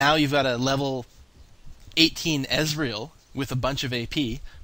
now you've got a level 18 Ezreal with a bunch of AP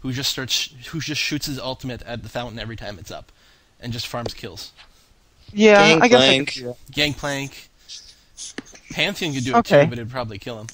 who just starts who just shoots his ultimate at the fountain every time it's up, and just farms kills. Yeah, I guess I Gangplank. could see that. Gangplank. Pantheon could do it Okay. too, but it'd probably kill him.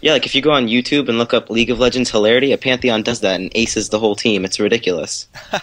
Yeah, like if you go on YouTube and look up League of Legends hilarity, a Pantheon does that and aces the whole team. It's ridiculous.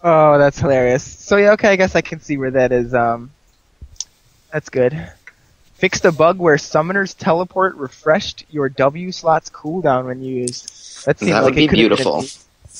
Oh, that's hilarious. So yeah, okay, I guess I can see where that is. Um, that's good. Fixed a bug where summoners teleport refreshed your W slot's cooldown when used. That seems That like would it be could've been beautiful.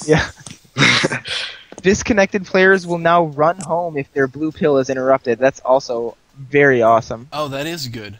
Yeah. Disconnected players will now run home if their blue pill is interrupted. That's also very awesome. Oh, that is good.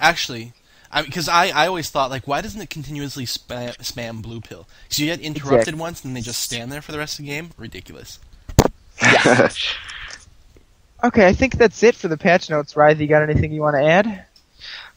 Actually, because I, I, always thought like, why doesn't it continuously spam, spam blue pill? Because you get interrupted Exactly. once and they just stand there for the rest of the game. Ridiculous. Okay, I think that's it for the patch notes. Rhythe, you got anything you want to add?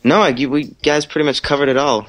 no, I, you, we guys pretty much covered it all.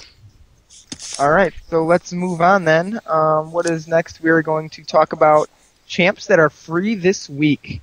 All right, so let's move on then. Um, what is next? We are going to talk about champs that are free this week.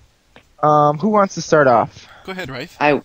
Um, who wants to start off? Go ahead, Rife. I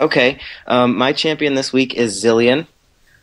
okay. Um, my champion this week is Zilean.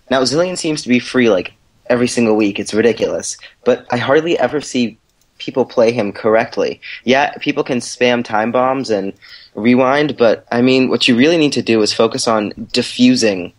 Now Zilean seems to be free like every single week. It's ridiculous, but I hardly ever see people play him correctly. Yeah, people can spam time bombs and rewind, but I mean, what you really need to do is focus on diffusing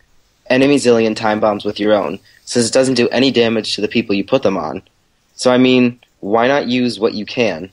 enemy Zilean time bombs with your own, since it doesn't do any damage to the people you put them on. So I mean, why not use what you can?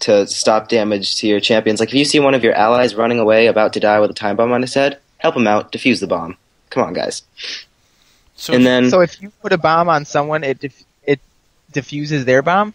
to stop damage to your champions. Like if you see one of your allies running away about to die with a time bomb on his head, help him out, defuse the bomb. Come on, guys. So and then So if you put a bomb on someone, it dif- it diffuses their bomb.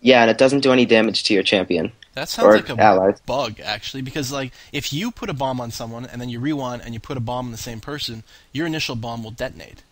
Yeah, and it doesn't do any damage to your champion that sounds like a allies. bug actually, because like if you put a bomb on someone and then you rewind and you put a bomb on the same person, your initial bomb will detonate.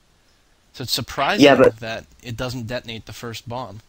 So it's surprising Yeah, but- that it doesn't detonate the first bomb.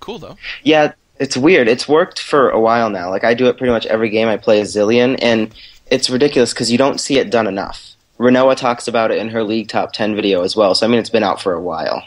Cool though. Yeah, it's weird. It's worked for a while now. Like I do it pretty much every game I play as Zilean, and it's ridiculous because you don't see it done enough. Renoa talks about it in her League Top 10 video as well, so I mean it's been out for a while.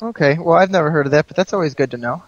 Okay, well I've never heard of that, but that's always good to know.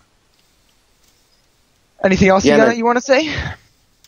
Anything else Yeah, you, no- you want to say?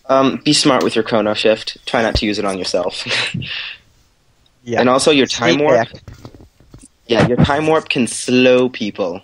Um, be smart with your chrono shift. Try not to use it on yourself. Yeah. And also your time Stay warp. back. Yeah, your time warp can slow people.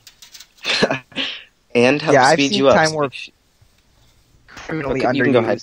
and help Yeah, I've speed seen you up. time warp Criminally Okay, you can go underused. ahead.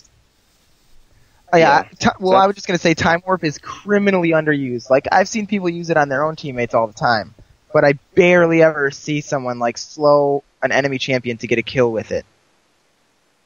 Oh, yeah. Yeah. well, So- I was just gonna say time warp is criminally underused. Like I've seen people use it on their own teammates all the time, but I barely ever see someone like slow an enemy champion to get a kill with it.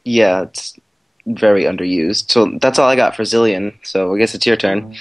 Yeah, it's very underused. So that's all I got for Zilean. So I guess it's your turn.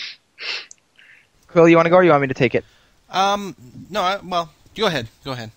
Quill, you want to go, or you want me to take it? Um, no, I, well, go ahead. Go ahead.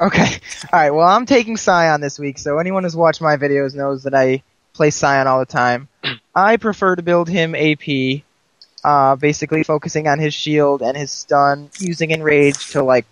Okay. All right. Well, I'm taking Sion this week, so anyone who's watched my videos knows that I play Sion all the time. I prefer to build him AP, uh, basically focusing on his shield and his stun, using enrage to like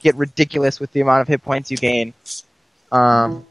get ridiculous with the amount of hit points you gain. Um,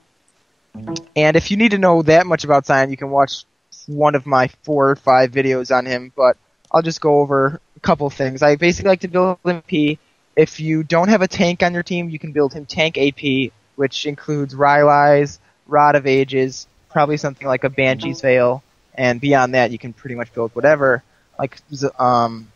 and if you need to know that much about Sion, you can watch one of my four or five videos on him. But I'll just go over a couple things. I basically like to build him AP. If you don't have a tank on your team, you can build him tank AP, which includes Rylai's, Rod of Ages, probably something like a Banshee's Veil, and beyond that, you can pretty much build whatever. Like, um,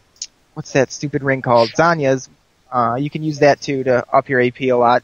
what's that stupid ring called? Zhonya's. Uh, you can use that too to up your AP a lot.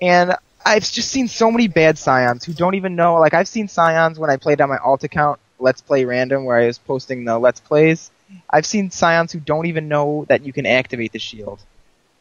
And I've just seen so many bad Sions who don't even know. Like, I've seen Sions when I played on my alt account, Let's Play Random, where I was posting the Let's Plays. I've seen Sions who don't even know that you can activate the shield.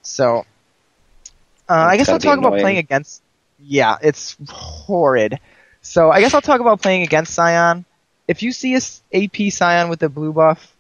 So, uh, I guess I'll talk about playing against. Yeah, it's horrid. So I guess I'll talk about playing against Sion. If you see a AP Sion with a blue buff,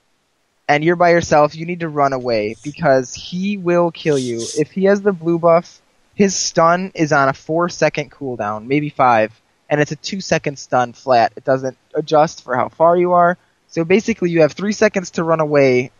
and you're by yourself, you need to run away because he will kill you. If he has the blue buff, his stun is on a four second cooldown, maybe five, and it's a two second stun flat. It doesn't adjust for how far you are. So basically, you have three seconds to run away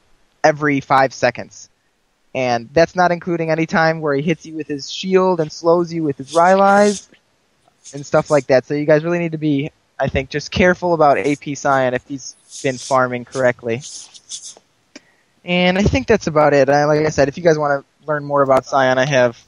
every five seconds. And that's not including any time where he hits you with his shield and slows you with his Rylai's and stuff like that. So you guys really need to be, I think, just careful about AP Sion if he's been farming correctly. And I think that's about it. I, like I said, if you guys want to learn more about Sion, I have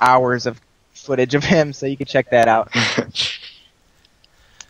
hours of footage of him, so you can check that out.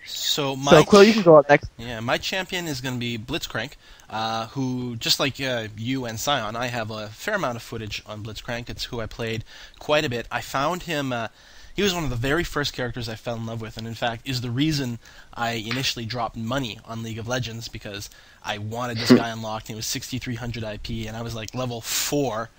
So my So Quill, you can go up next. Yeah, my champion is going to be Blitzcrank, uh, who, just like uh, you and Sion, I have a fair amount of footage on Blitzcrank. It's who I played quite a bit. I found him. Uh, he was one of the very first characters I fell in love with, and in fact, is the reason I initially dropped money on League of Legends because I wanted this guy unlocked. And he was 6,300 IP, and I was like level four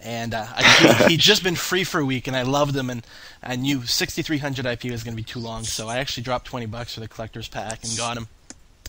and uh, I, he, he'd just been free for a week, and I loved him, and I knew 6,300 IP was going to be too long, so I actually dropped 20 bucks for the collector's pack and got him,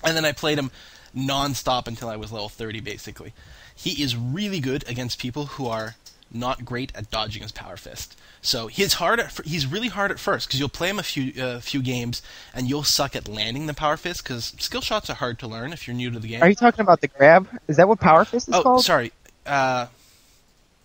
and then I played him non-stop until I was level 30, basically. He is really good against people who are not great at dodging his power fist. So he's hard at he's really hard at first because you'll play him a few uh, few games and you'll suck at landing the power fist because skill shots are hard to learn if you're new to the game. Are you talking about the grab? Is that what power fist is oh, called? sorry. Uh,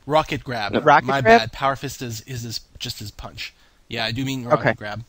rocket grab. Rocket My grab? bad. Power fist is is his, just his punch. Yeah, I do mean rocket Okay. grab.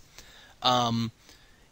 Um,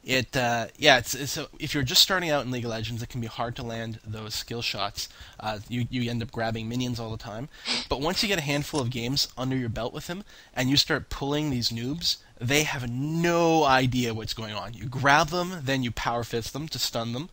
it uh, yeah, it's, it's so if you're just starting out in League of Legends, it can be hard to land those skill shots. Uh, you you end up grabbing minions all the time. But once you get a handful of games under your belt with him, and you start pulling these noobs, they have no idea what's going on. You grab them, then you power fist them to stun them,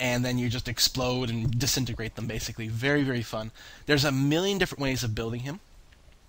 and then you just explode and disintegrate them. Basically, very very fun. There's a million different ways of building him.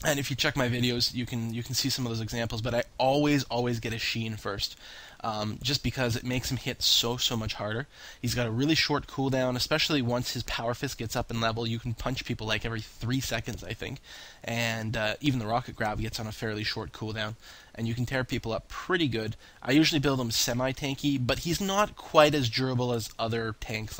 And if you check my videos, you can you can see some of those examples. But I always always get a Sheen first, um, just because it makes him hit so so much harder. He's got a really short cooldown, especially once his power fist gets up in level. You can punch people like every three seconds, I think, and uh, even the rocket grab gets on a fairly short cooldown, and you can tear people up pretty good. I usually build him semi tanky, but he's not quite as durable as other tanks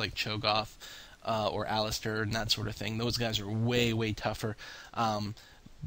like Cho'Gath. Uh, or Alistar and that sort of thing. Those guys are way, way tougher. Um,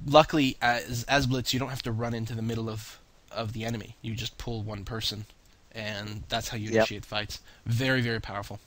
luckily as as blitz you don't have to run into the middle of of the enemy you just pull one person and that's how you Yep. initiate fights very very powerful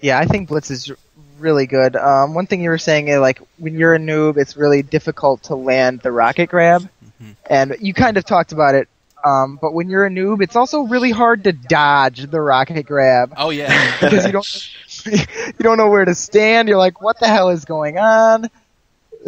Yeah, I think Blitz is really good. Um, one thing you were saying, uh, like when you're a noob, it's really difficult to land the rocket grab, Mhm. and you kind of talked about it. Um, but when you're a noob, it's also really hard to dodge the rocket grab oh yeah because you don't you don't know where to stand. You're like, what the hell is going on?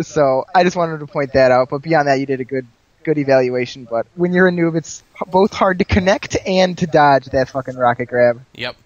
So I just wanted to point that out. But beyond that, you did a good good evaluation. But when you're a noob, it's both hard to connect and to dodge that fucking rocket grab. Yep.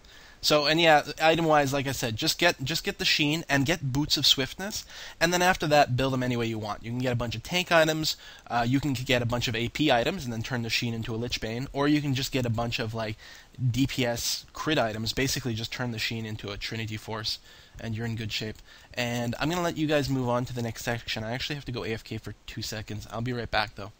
So and yeah, item wise, like I said, just get just get the sheen and get boots of swiftness, and then after that, build them any way you want. You can get a bunch of tank items, uh, you can get a bunch of AP items, and then turn the sheen into a Lich Bane, or you can just get a bunch of like DPS crit items. Basically, just turn the sheen into a Trinity Force, and you're in good shape. And I'm gonna let you guys move on to the next section. I actually have to go AFK for two seconds. I'll be right back though.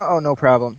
Oh, no problem.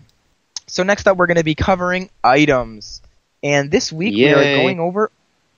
So next up, we're going to be covering items, and this week we are going over.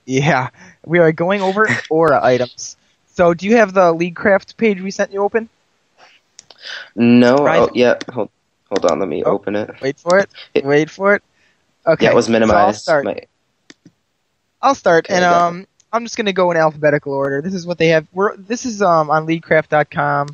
Yeah, we are going over aura items. So, do you have the Leaguecraft page we sent you open? No. Right. Oh, yeah. Hold, hold on. Let me Oh. open it. Wait for it. It- Wait for it. Okay. Yeah, it was so I'll minimized. start. My- I'll start, Okay, and um, I'm just gonna go in alphabetical order. This is what they have. We're this is um on leaguecraft.com.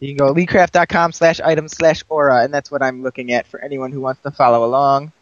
You can go leaguecraft.com slash items slash aura, and that's what I'm looking at for anyone who wants to follow along.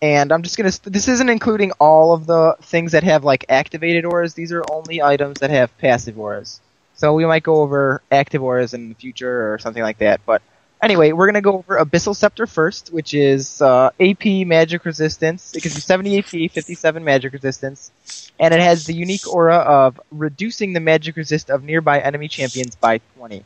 And I'm just gonna. This isn't including all of the things that have like activated auras. These are only items that have passive auras. So we might go over active auras in the future or something like that. But anyway, we're gonna go over Abyssal Scepter first, which is uh, AP magic resistance. It gives you 70 AP, 57 magic resistance, and it has the unique aura of reducing the magic resist of nearby enemy champions by 20.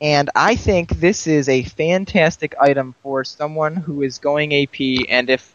And I think this is a fantastic item for someone who is going AP, and if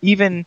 even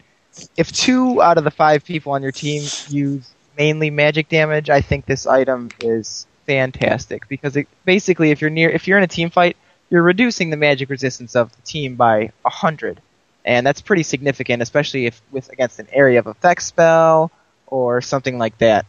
if two out of the five people on your team use mainly magic damage, I think this item is fantastic because it, basically, if you're near, if you're in a team fight, you're reducing the magic resistance of the team by a hundred, and that's pretty significant, especially if with against an area of effect spell or something like that.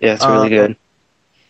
yeah, it's really Uh, good.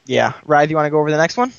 Yeah, Ryan, you want to go over the next one?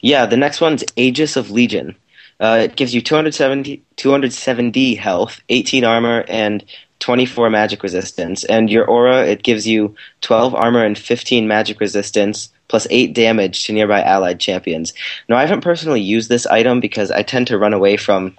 Yeah, the next one's Aegis of Legion. Uh, it gives you 270, 270 health, 18 armor, and 24 magic resistance. And your aura, it gives you 12 armor and 15 magic resistance, plus 8 damage to nearby allied champions. Now, I haven't personally used this item because I tend to run away from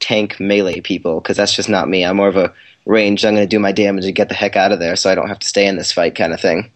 tank melee people, because that's just not me. I'm more of a range, I'm going to do my damage and get the heck out of there so I don't have to stay in this fight kind of thing.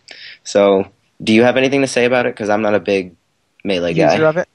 So, do you have anything to say about it? Because I'm not a big melee guy. User of it.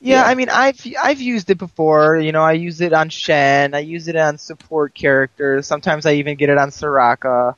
Yeah, Yeah. I mean, I've I've used it before. You know, I use it on Shen. I use it on support characters. Sometimes I even get it on Soraka,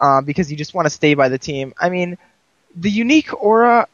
um, because you just want to stay by the team. I mean, the unique aura.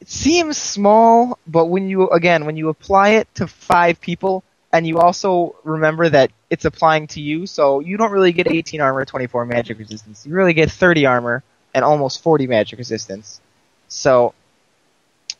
It seems small, but when you again when you apply it to five people, and you also remember that it's applying to you, so you don't really get 18 armor, 24 magic resistance. You really get 30 armor and almost 40 magic resistance. So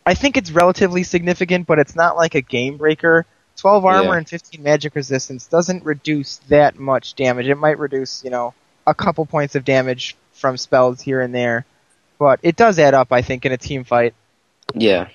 I think it's relatively significant, but it's not like a game breaker. 12 armor Yeah. and 15 magic resistance doesn't reduce that much damage. It might reduce, you know, a couple points of damage from spells here and there, but it does add up, I think, in a team fight. Yeah.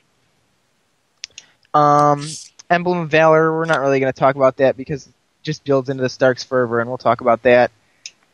Um, Emblem of Valor, we're not really going to talk about that because it just builds into the Stark's Fervor, and we'll talk about that.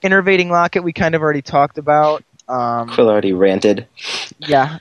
Innervating Locket, we kind of already talked about. Um, Quill already ranted. Yeah.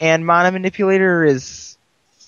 And Mana Manipulator is,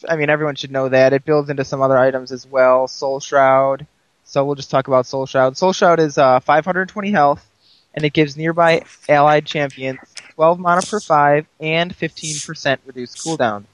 I mean, everyone should know that. It builds into some other items as well. Soul Shroud. So we'll just talk about Soul Shroud. Soul Shroud is uh, 520 health, and it gives nearby allied champions 12 mana per 5 and 15% reduced cooldown.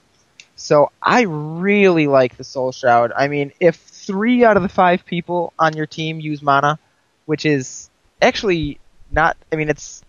So I really like the Soul Shroud. I mean, if three out of the five people on your team use mana, which is actually not, I mean, it's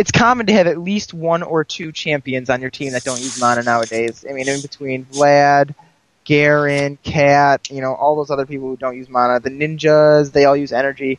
it's common to have at least one or two champions on your team that don't use mana nowadays. I mean, in between Vlad, Garen, Kat, you know, all those other people who don't use mana, the ninjas, they all use energy.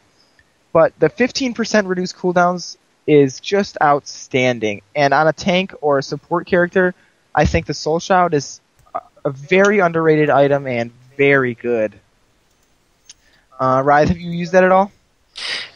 But the 15% reduced cooldowns is just outstanding. And on a tank or a support character, I think the Soul Shroud is a- very underrated item and very good. Uh, have you used that at all?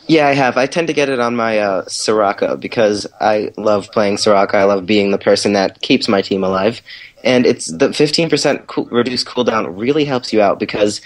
Yeah, I have. I tend to get it on my uh, Soraka because I love playing Soraka. I love being the person that keeps my team alive. And it's the 15% cool, reduced cooldown really helps you out because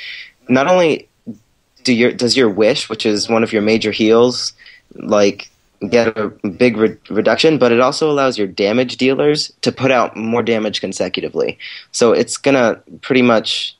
not only do your does your wish, which is one of your major heals, like get a big re- reduction, but it also allows your damage dealers to put out more damage consecutively. So it's gonna pretty much.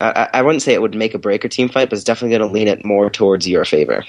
I, I wouldn't say it would make a break a team fight, but it's definitely going to lean it more towards your favor.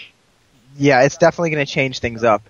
Yeah, it's definitely going to change things up.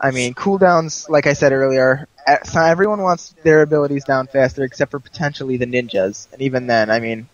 I mean, cooldowns, like I said earlier, so everyone wants their abilities down faster except for potentially the ninjas. And even then, I mean,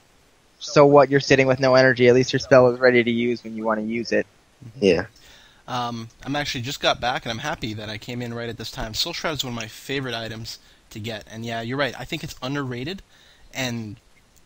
so what? You're sitting with no energy. At least your spell is ready to use when you want to use it. Yeah. Um, I'm actually just got back, and I'm happy that I came in right at this time. Soul Shroud is one of my favorite items to get, and yeah, you're right. I think it's underrated, and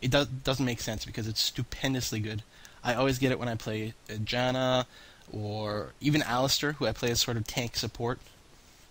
it does doesn't make sense because it's stupendously good. I always get it when I play Janna or even Alistar, who I play as sort of tank support.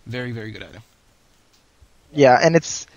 Very very good item. Yeah, and it's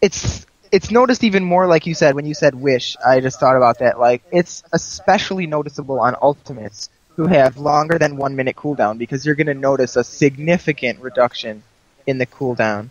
it's it's noticed even more, like you said when you said wish. I just thought about that. Like it's especially noticeable on ultimates who have longer than one minute cooldown because you're going to notice a significant reduction in the cooldown.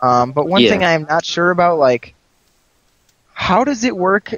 Um, but one Yeah. thing I am not sure about, like, how does it work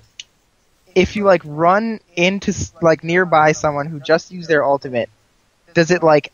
if you like run into like nearby someone who just used their ultimate? Does it like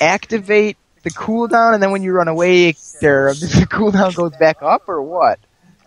activate the cooldown, and then when you run away, their the cooldown goes back up, or what?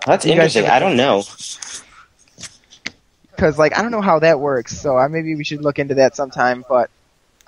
That's You interesting. I don't know. Because like I don't know how that works, so I, maybe we should look into that sometime. But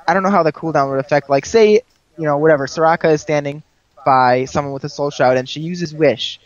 I don't know how the cooldown would affect. Like, say you know whatever Soraka is standing by someone with a soul shroud, and she uses wish.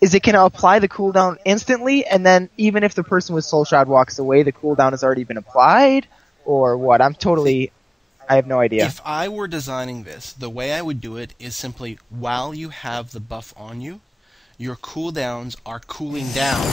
Is it gonna apply the cooldown instantly, and then even if the person with soul shroud walks away, the cooldown has already been applied, or what? I'm totally, I have no idea. If I were designing this, the way I would do it is simply while you have the buff on you, your cooldowns are cooling down.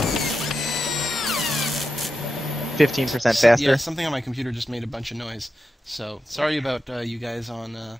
Fifteen percent So- faster. Yeah, something on my computer just made a bunch of noise. So sorry about uh, you guys on uh,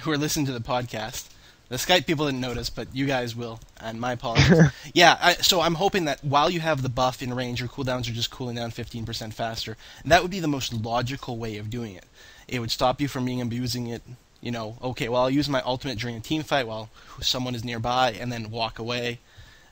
who are listening to the podcast. The Skype people didn't notice, but you guys will, and my apologies. yeah, I, so I'm hoping that while you have the buff in range, your cooldowns are just cooling down 15% faster. That would be the most logical way of doing it. It would stop you from being abusing it. You know, okay, well I'll use my ultimate during a team fight while someone is nearby, and then walk away.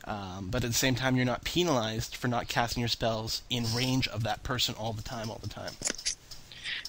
Um, but at the same time, you're not penalized for not casting your spells in range of that person all the time, all the time.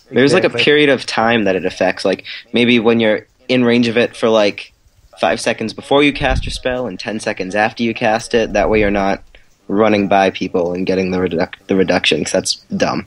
There's like a period of time that it affects. Like maybe when you're in range of it for like five seconds before you cast your spell and ten seconds after you cast it. That way you're not running by people and getting the reduc- the reduction because that's dumb.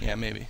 Yeah, maybe.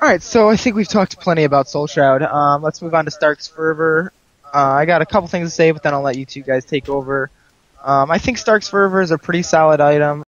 All right, so I think we've talked plenty about Soul Shroud. Um, let's move on to Stark's Fervor. Uh, I got a couple things to say, but then I'll let you two guys take over. Um, I think Stark's Fervor is a pretty solid item.